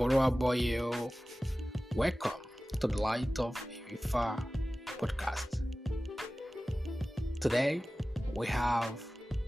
Aboru Aboye. Welcome to the Light of Ifa podcast. Today we have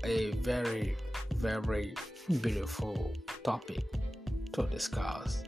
a very, very beautiful topic to discuss,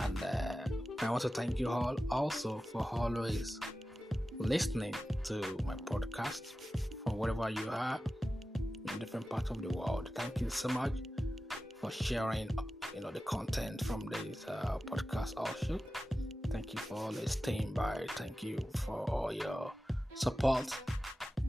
and uh, I want to thank you all also for always listening to my podcast from wherever you are in different parts of the world. Thank you so much for sharing you know the content from this uh, podcast also. Thank you for always staying by. Thank you for all your support.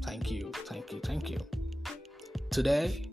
Thank you thank you thank you. Today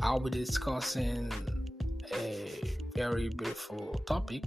i'll be discussing a very beautiful topic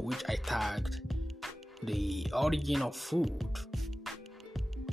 which i tagged the origin of food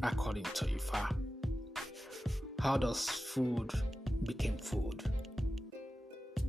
according to ifa. How does food become food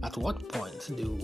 at what point do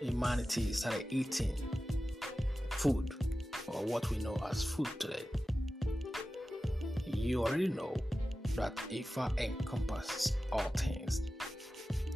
humanity started eating food or what we know as food today? You already know that Ifa encompasses all things.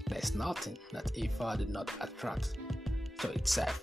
There's nothing that Ifa did not attract to itself.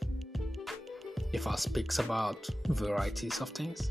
Ifa speaks about varieties of things,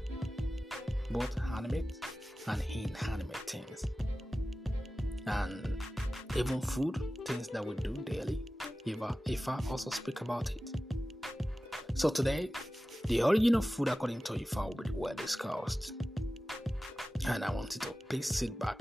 both animate and inanimate things. And even food, things that we do daily, Ifa, Ifa also speak about it. So today, the origin of food according to Ifa will be well discussed. And I want you to please sit back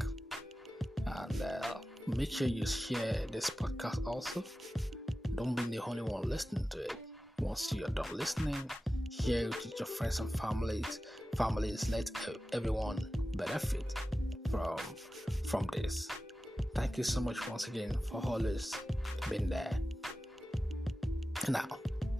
and uh, make sure you share this podcast also. Don't be the only one listening to it. Once you're done listening, share it with your friends and families. Families, let everyone benefit from from this. Thank you so much once again for always being there. Now,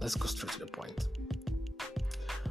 let's go straight to the point.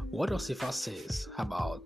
What does Ifa says about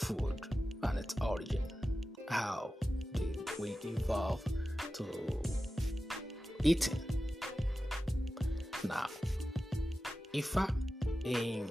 food and its origin? How did we evolve to eating? Now, Ifa in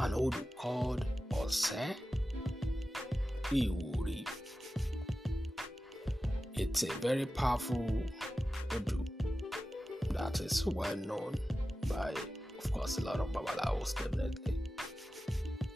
an old called Ose Iwori it's a very powerful Odu that is well known by, of course, a lot of Babalawos, definitely.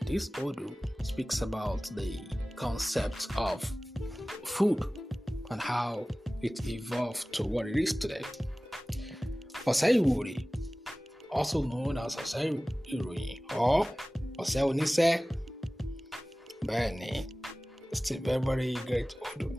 This Odu speaks about the concept of food and how it evolved to what it is today. Osei also known as Osei Iroyin or Osei Onise, Bẹ́ẹ̀ni, it's a very, very great Odu.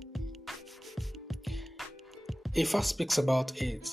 Ifa speaks about it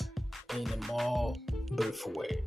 in a more brief way.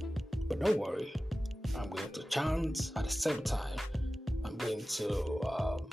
But don't worry, I'm going to chant at the same time. I'm going to um,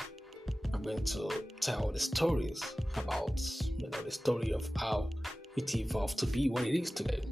I'm going to tell the stories about you know the story of how it evolved to be what it is today.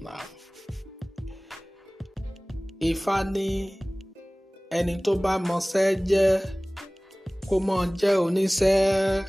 Now, Ifá ní ẹni tó bá mọṣẹ́ jẹ́ kó mọ̀ jẹ́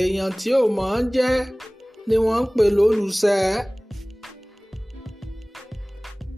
èèyàn tí ò mọ̀ ọ́n jẹ́ ni wọ́n ń pè lólùṣẹ́.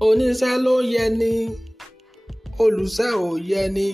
Oníṣẹ́ ló yẹ ni olùṣẹ́ ò yẹ ni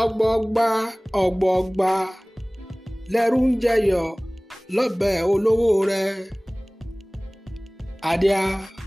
ọgbọgba ọgbọgba lẹ́rú ń jẹyọ lọ́bẹ̀ olówó rẹ. Adíá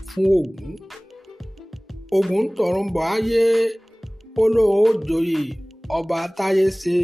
fún Ògún. Ògún tọ̀run bọ̀ ayé olóhùn òjòyè ọba táyé ṣe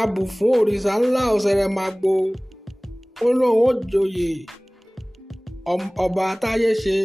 abù fún òrìṣà ńlá ọ̀sẹ̀rẹ̀ magbo ó lóun ó joyè ọba táyé ṣe.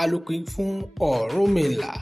Alùpùpù fún ọ̀rúnmìlà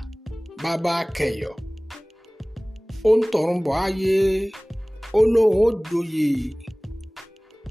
bàbá kẹyọ. Ó ń tọrùn bọ̀ ayé. Ó lóun ó joyè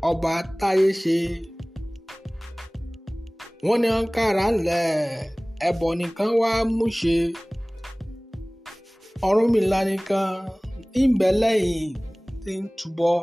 ọba táyé ṣe. Wọ́n ní wọn kára ńlẹ̀ ẹbọ nìkan wá mú ṣe. Ọ̀rúnmìlà nìkan ìbẹ̀ lẹ́yìn tí ń túbọ̀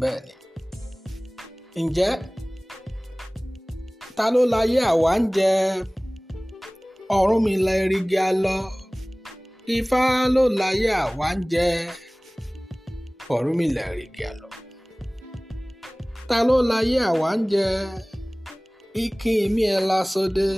bẹ́ẹ̀ ni. ǹjẹ́ ta ló láyé àwa ń jẹ Ọ̀rúnmìlà erigi alọ Ifá ló láyé àwa ń jẹ Ọ̀rúnmìlà erigi alọ. ta ló láyé àwa ń jẹ ikin mi ẹ̀ lásọdẹ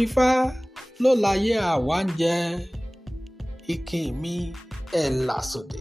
Ifá ló láyé àwa ń jẹ ikin mi Elasode.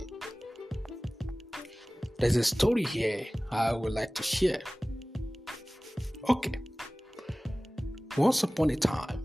There's a story here I would like to share. Okay. Once upon a time,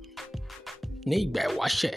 ní ìgbà ìwáṣẹ̀,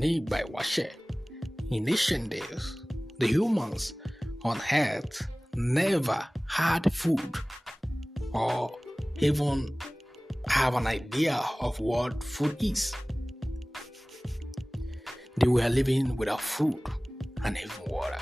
ní ìgbà ìwáṣẹ̀, in ancient days, the humans on earth never had food or even have an idea of what food is. They were living without food and even water.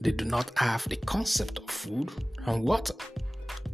They do not have the concept of food and water.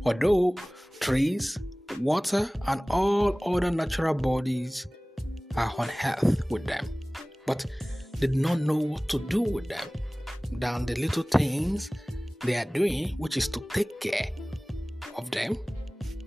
Although trees, water, and all other natural bodies are on earth with them, but they do not know what to do with them than the little things they are doing, which is to take care of them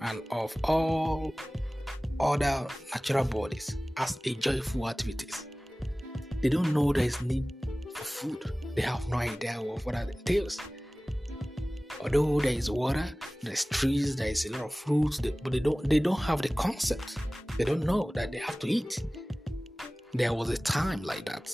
and of all other natural bodies as a joyful activities. They don't know there is need for food. They have no idea of what that entails. Although there is water, there's trees, there is a lot of fruits, but they don't they don't have the concept. They don't know that they have to eat. There was a time like that.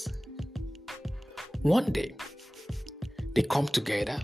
One day, they come together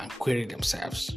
and query themselves.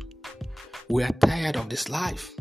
We are tired of this life.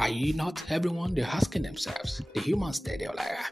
Are you not? Everyone, they're asking themselves. The humans there, they're like, ah,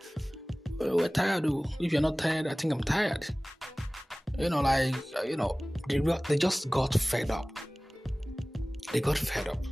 we're tired. If you're not tired, I think I'm tired. You know, like, you know, they, they just got fed up. They got fed up.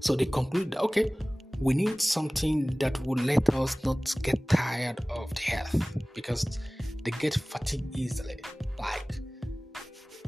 So they conclude, okay, we need something that would let us not get tired of the earth because they get fatigued easily. Like,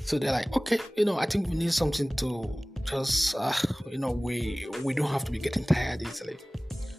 so they're like, okay, you know, I think we need something to just, uh, you know, we we don't have to be getting tired easily.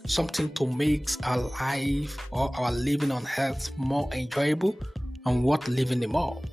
Something to make our life or our living on earth more enjoyable and worth living them all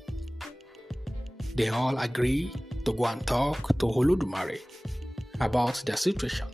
They all agree to go and talk to Olodumare about their situation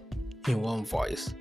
in one voice.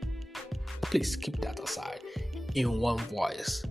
Please keep that aside. In one voice.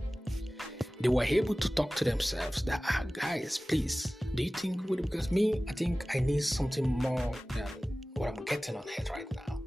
They were able to talk to themselves that, ah, guys, please, do you think, because me, I think I need something more than what I'm getting on head right now.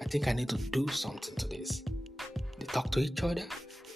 I think I need to do something to this. They talk to each other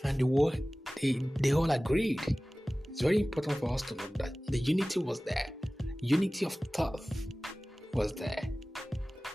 and they, they, they all agreed. It's very important for us to know that the unity was there. Unity of thought was there.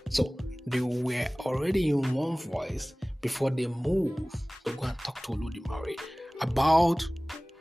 So they were already in one voice before they moved to go and talk to Olodumare about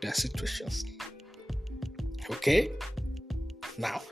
their situations. Okay? Now,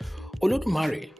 Olodumare,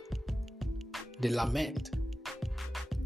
the lament.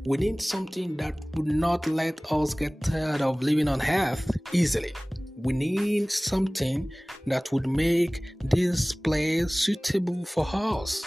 We need something that would not let us get tired of living on earth easily. We need something that would make this place suitable for us.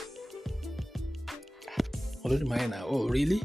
Olodumare now, oh really?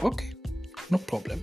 Okay, no problem.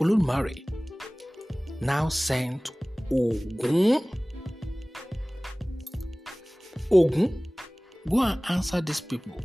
Olodumare now sent Ogun. Ogun, go and answer these people,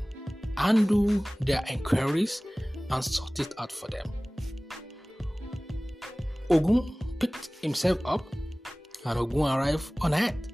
handle their inquiries, and sort it out for them. Ogun picked himself up, and Ogun arrived on earth.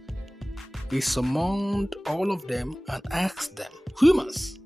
He summoned all of them and asked them, Humans,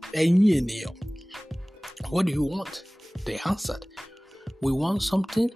what do you want? They answered, We want something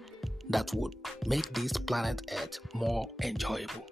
that would make this planet Earth more enjoyable.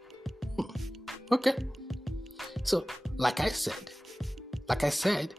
Hmm. Okay. So, like I said, like I said,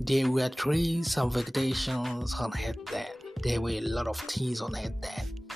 there were trees and vegetations on Earth then. There were a lot of things on Earth then.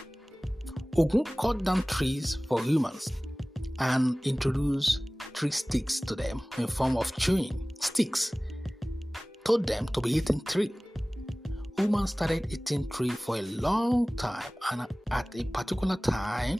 Ogun cut down trees for humans and introduced tree sticks to them in form of chewing sticks. Told them to be eating tree humans started eating tree for a long time, and at a particular time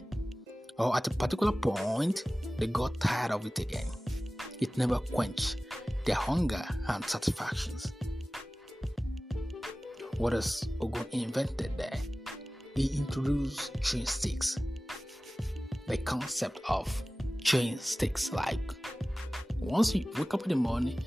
or at a particular point, they got tired of it again. It never quenched their hunger and satisfactions. What has Ogun invented there? He introduced chewing sticks. The concept of chewing sticks, like once you wake up in the morning,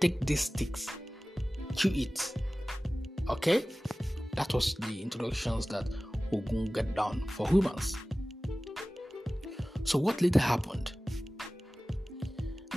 take these sticks, chew it, Okay, that was the introductions that Ogun got down for humans. So, what later happened?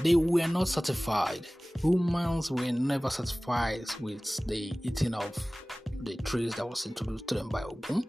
They were not satisfied. Humans were never satisfied with the eating of the trees that was introduced to them by Ogun.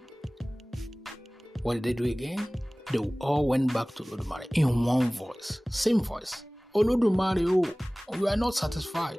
What did they do again? they all went back to Olodumare in one voice, same voice. Olodumare, oh, we are not satisfied.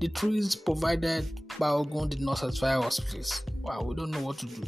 The trees provided by Ogun did not satisfy us, please. Wow, we don't know what to do.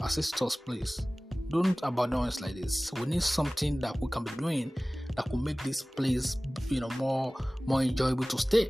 Assist us, please. Don't abandon us like this. We need something that we can be doing that could make this place, you know, more more enjoyable to stay.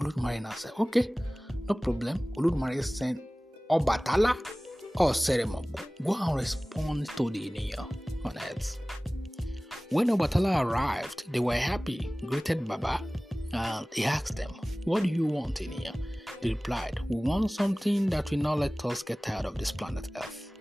Olodumare now said, okay, no problem. Olodumare sent Obatala or Seremogo. Go and respond to the Iniya on earth. When Obatala arrived, they were happy, greeted Baba, and he asked them, What do you want in here? They replied, We want something that will not let us get tired of this planet Earth.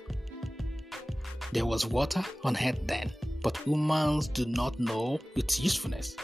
There was water on Earth then, but humans do not know its usefulness.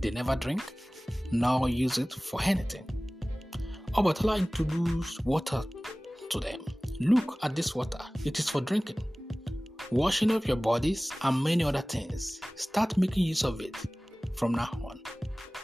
They never drink, nor use it for anything. Obatala introduced water to them. Look at this water, it is for drinking, washing of your bodies, and many other things. Start making use of it from now on.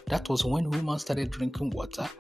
That was when humans started drinking water.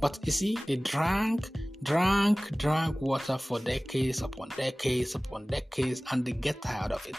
But you see, they drank, drank, drank water for decades upon decades upon decades, and they get tired of it.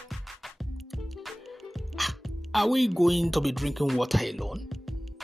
Are we going to be drinking water alone?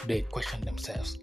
They question themselves.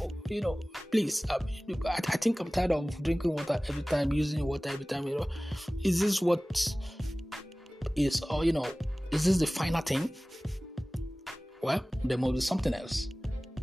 Oh, you know, please. Uh, I, I think I'm tired of drinking water every time, using water every time. You know, is this what is? Or you know, is this the final thing? Well, there must be something else.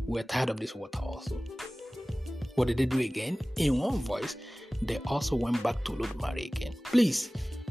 We're tired of this water also. What did they do again? In one voice, they also went back to Ludmari again. Please,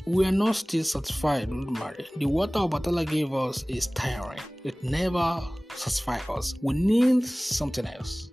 we are not still satisfied, Ludmari. The water Obatala gave us is tiring. It never satisfies us. We need something else.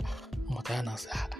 Matana said,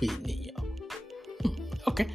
hmm, Okay.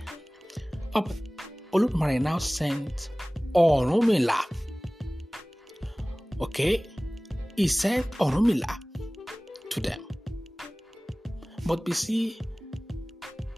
Oh, but now sent Orunmila. Okay? He sent Orunmila to them. But we see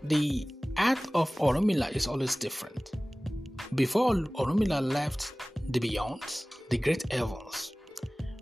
the act of Orunmila is always different. Before Orunmila left the beyond, the great heavens,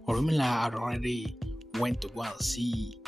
Orunmila had already went to go and see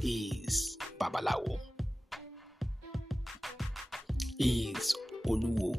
his Babalawo, his Oluwo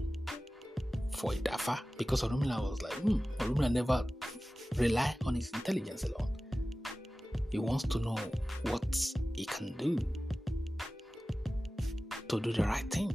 for Idafa, because Orunmila was like, hmm, Orunmila never rely on his intelligence alone. He wants to know what he can do to do the right thing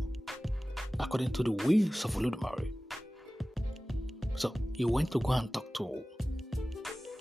according to the wills of Olodumare. So he went to go and talk to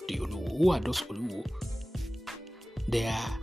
the Oluwo. Who are those Oluwo? They are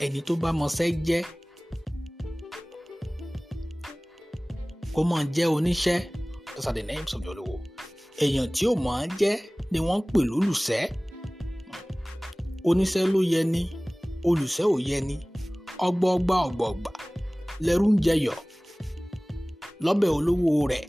ẹni tó bá mọṣẹ́ jẹ́ kó mọ̀ those are the names of the Oluwo. èèyàn tí ò mọ̀ á jẹ́ ni wọ́n ń pè lólùṣẹ́ oníṣẹ́ ló yẹ ni olùṣẹ́ ò yẹ ni ọgbọọgba ọgbọọgba lẹ́rú ń jẹyọ̀ lọ́bẹ̀ olówó rẹ̀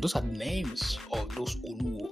those are the names of those olúwo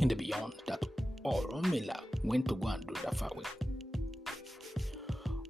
in the beyond that Ọ̀rúnmìlà went to go and do that far with.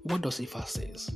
What does Ifa says?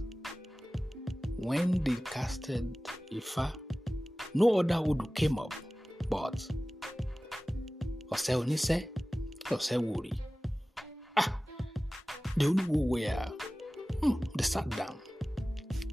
When they casted Ifa, no other wood came up, but ọ̀sẹ̀ oníṣẹ́ ọ̀sẹ̀ wòrì. Ah, the Oluwo were, they sat down.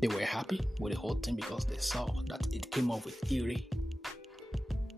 They were happy with the whole thing because they saw that it came up with Iri.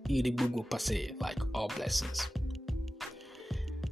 Iri Bugo Pase, like all blessings.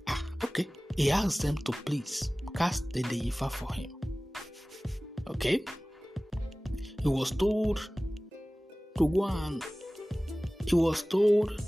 Ah, okay. He asked them to please cast the Deifa for him. Okay? He was told to go and he was told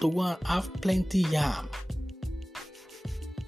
to go and have plenty yam,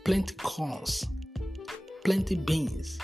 plenty corns, plenty beans,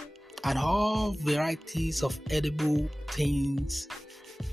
and all varieties of edible things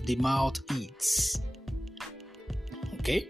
the mouth eats. Okay?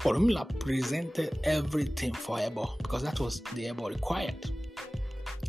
Orunmila presented everything for Ebo because that was the Ebo required.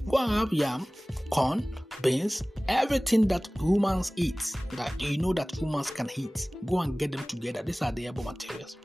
Go and have yam, corn, beans, everything that humans eat, that you know that humans can eat. Go and get them together. These are the Ebo materials.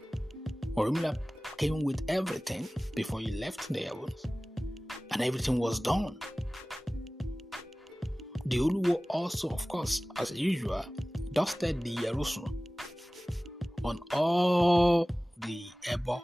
Orunmila came with everything before he left the heavens, and everything was done. The Oluwo also, of course, as usual, dusted the Yerusun on all the Ebo.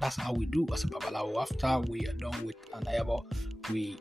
That's how we do as a Babalawo. After we are done with an Ebo, we,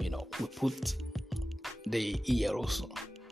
you know, we put the Yerusun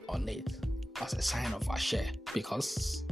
on it. as a sign of àṣẹ because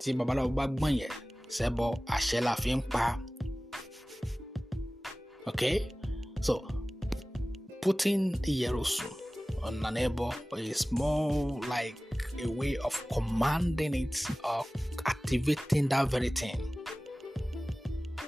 tí babaláwo bá gbọ́n yẹn ṣẹbọ àṣẹ la fi ń pa okay so putting the Yerosun on an ebo is more like a way of commanding it or activating that very thing.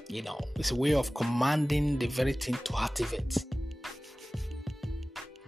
You know, it's a way of commanding the very thing to activate.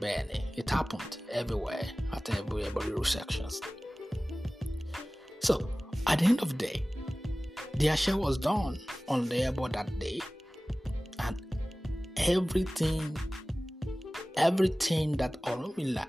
Benny, eh, it happened everywhere at every every sections. So at the end of the day, the share was done on the airport that day, and everything everything that Orunmila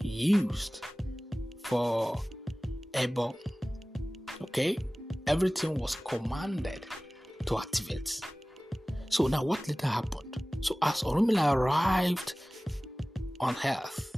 used for Ebo, okay, everything was commanded to activate. So now what later happened? So as Orunmila arrived on Earth,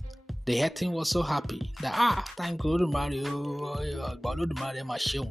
the team was so happy that ah, thank you, Mario, Mario,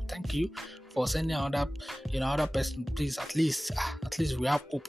thank you for sending another, you know, other person. Please, at least, ah, at least we have hope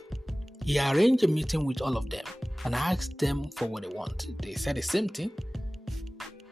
he arranged a meeting with all of them and asked them for what they want. They said the same thing.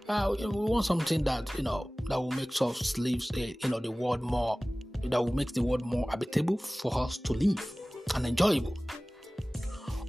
Uh, we want something that you know that will make us live, uh, you know, the world more, that will make the world more habitable for us to live and enjoyable.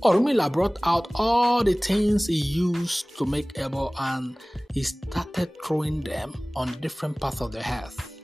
Orunmila brought out all the things he used to make Ebo and he started throwing them on different parts of the earth.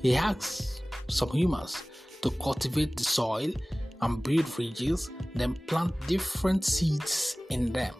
He asked some humans to cultivate the soil and build ridges, then plant different seeds in them.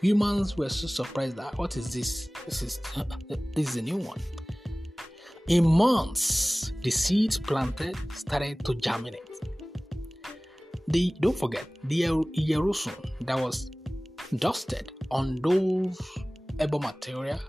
Humans were so surprised that what is this? This is this is a new one. In months, the seeds planted started to germinate. The don't forget the er, Yerosun that was dusted on those ebo material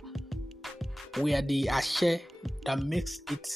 where the ashe that makes it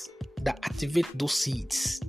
that activate those seeds.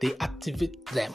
They activate them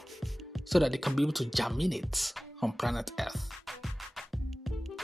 so that they can be able to germinate on planet Earth.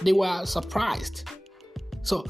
They were surprised. So,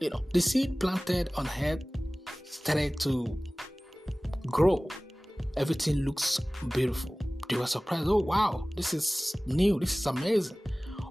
you know, the seed planted on Earth started to grow. Everything looks beautiful. They were surprised. Oh, wow, this is new. This is amazing.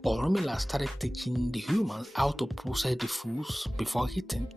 Orunmila started teaching the humans how to process the foods before eating.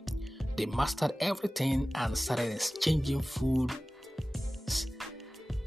They mastered everything and started exchanging food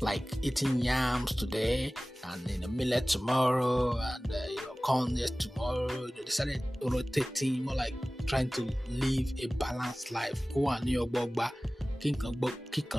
like eating yams today and you know millet tomorrow and uh, you know corn tomorrow. They decided rotating, more like trying to live a balanced life. Go on your bogba, kick on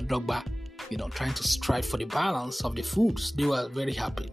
dogba, you know, trying to strive for the balance of the foods. They were very happy.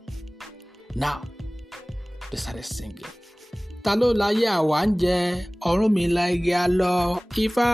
Now they started singing. ta ló láyé àwa ń jẹ Ọ̀rúnmìlà igi àlọ Ifá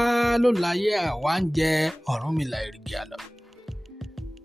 ló láyé àwa ń jẹ Ọ̀rúnmìlà igi àlọ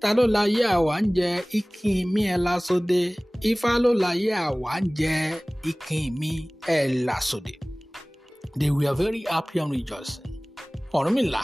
àwa ń jẹ ikin mi ẹ̀ lásòdè ifá ló àwa ń jẹ ikin mi ẹ̀ lásòdè. They were very happy and rejoicing. Ọ̀rúnmìlà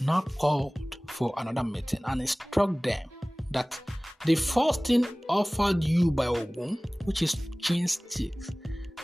now called for another meeting and instructed them that the first thing offered you by Ogun, which is chain sticks,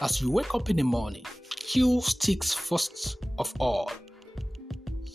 as you wake up in the morning, kill sticks first of all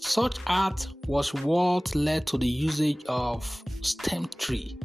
such art was what led to the usage of stem tree,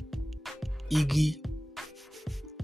igi,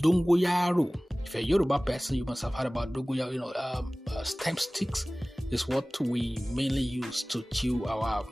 dongoyaro. If you're a Yoruba person, you must have heard about dongoyaro. You know, um, uh, stem sticks is what we mainly use to chew our,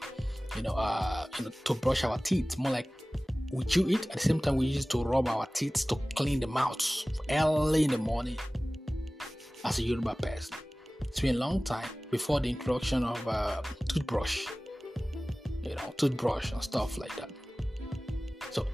you know, uh, you know, to brush our teeth. More like we chew it at the same time we use it to rub our teeth to clean the mouth early in the morning. As a Yoruba person. It's been a long time before the introduction of uh, toothbrush, you know, toothbrush and stuff like that. So,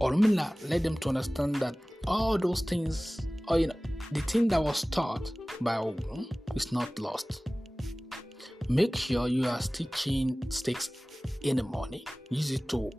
Orunmila led them to understand that all those things, or you know, the thing that was taught by Ogun is not lost. Make sure you are stitching sticks in the morning. Use it to,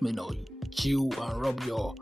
you know, chew and rub your,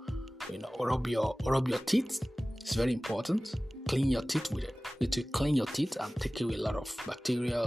you know, rub your rub your teeth. It's very important. Clean your teeth with it it will clean your teeth and take away a lot of bacteria.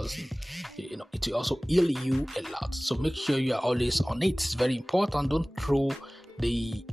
You know, it will also heal you a lot. So make sure you are always on it. It's very important. Don't throw the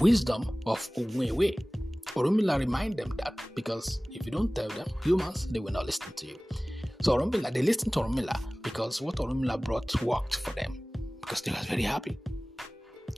wisdom of Ogun away. Orunmila remind them that because if you don't tell them, humans, they will not listen to you. So Orunmila, they listened to Orunmila because what Orunmila brought worked for them because they were very happy.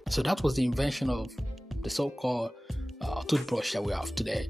So that was the invention of the so-called uh, toothbrush that we have today.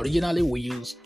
Originally, we used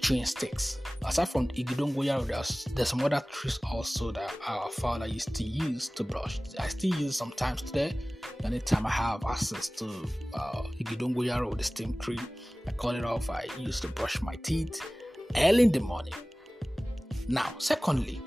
chewing sticks. Aside from Igidongoyaro, there's there's some other trees also that our father used to use to brush. I still use sometimes today. Anytime I have access to uh, Igidongoyaro, the steam tree, I cut it off. I use to brush my teeth early in the morning. Now, secondly,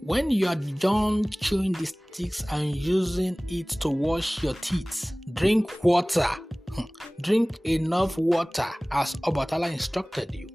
when you are done chewing the sticks and using it to wash your teeth, drink water. Hmm. Drink enough water as Obatala instructed you.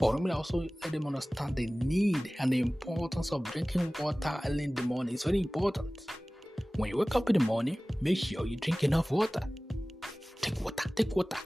Or let me also let them understand the need and the importance of drinking water early in the morning. It's very important. When you wake up in the morning, make sure you drink enough water. Take water, take water.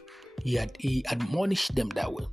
He, he admonished them that way.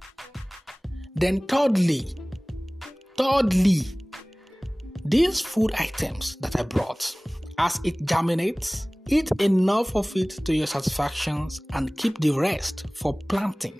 Then, thirdly, thirdly, these food items that I brought, as it germinates, eat enough of it to your satisfactions and keep the rest for planting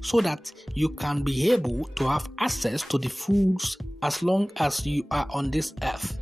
so that you can be able to have access to the foods as long as you are on this earth.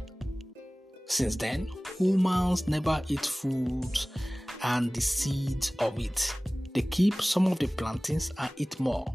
Since then, humans never eat foods and the seeds of it. They keep some of the plantings and eat more.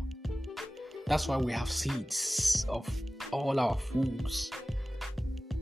That's why we have seeds of all our foods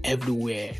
everywhere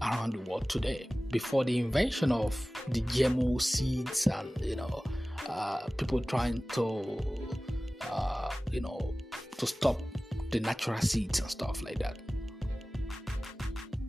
around the world today. Before the invention of the GMO seeds and you know uh, people trying to uh, you know to stop the natural seeds and stuff like that.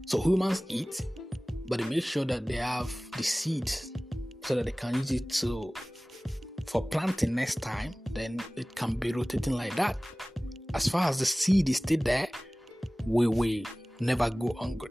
So humans eat, but they make sure that they have the seeds so that they can use it to for planting next time. Then it can be rotating like that. As far as the seed is still there, we will never go hungry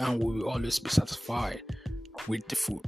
and we will always be satisfied with the food.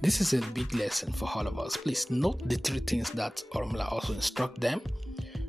This is a big lesson for all of us. Please note the three things that Orunmila also instruct them.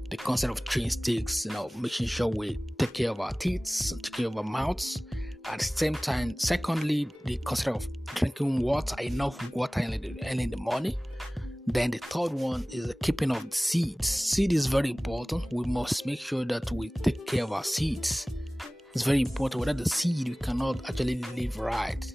The concept of chewing sticks, you know, making sure we take care of our teeth, take care of our mouths. At the same time, secondly, the concept of drinking water, enough water early in the morning. Then the third one is the keeping of the seeds. Seed is very important. We must make sure that we take care of our seeds it's very important. Without the seed, we cannot actually live right.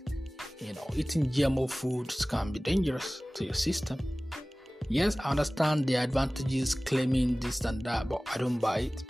You know, eating GMO foods can be dangerous to your system. Yes, I understand the advantages claiming this and that, but I don't buy it.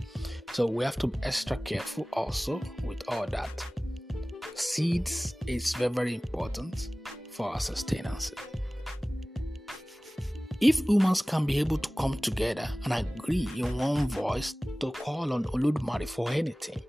So we have to be extra careful also with all that. Seeds is very, very important for our sustenance. If humans can be able to come together and agree in one voice to call on Olodumare for anything,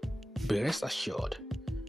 be rest assured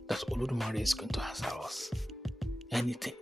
that Olodumare is going to answer us anything.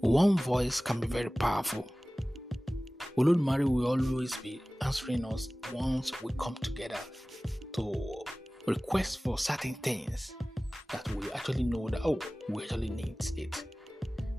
One voice can be very powerful. Olodumare will always be answering us once we come together to request for certain things that we actually know that oh we actually need it.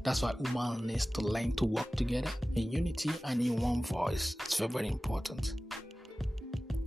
That's why human needs to learn to work together in unity and in one voice. It's very, very important.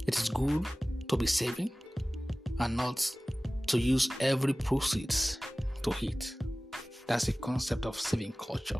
It is good to be saving and not to use every proceeds to eat. That's the concept of saving culture.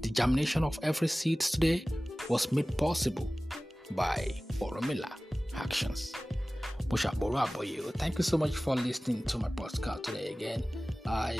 The germination of every seed today was made possible by Orunmila actions. Thank you so much for listening to my podcast today again. I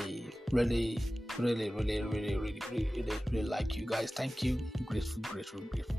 really, really, really, really, really, really, really like you guys. Thank you. Grateful, grateful, grateful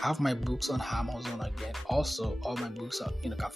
I have my books on Amazon again. Also, all my books are you know can,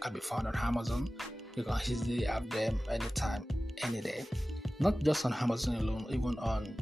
can be found on Amazon. You can easily have them anytime, any day. Not just on Amazon alone, even on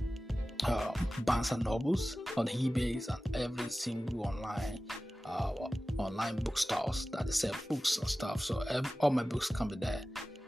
uh, Barnes and Nobles, on eBay, and every single online uh, online bookstores that sell books and stuff. So all my books can be there.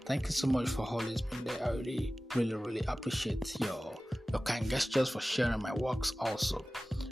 Thank you so much for always being there. I really, really, really appreciate your your kind gestures for sharing my works also.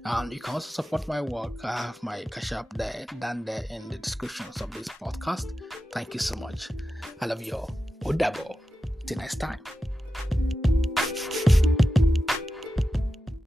And you can also support my work. I have my cash app there, down there in the descriptions of this podcast. Thank you so much. I love you all. Odabo. Till next time.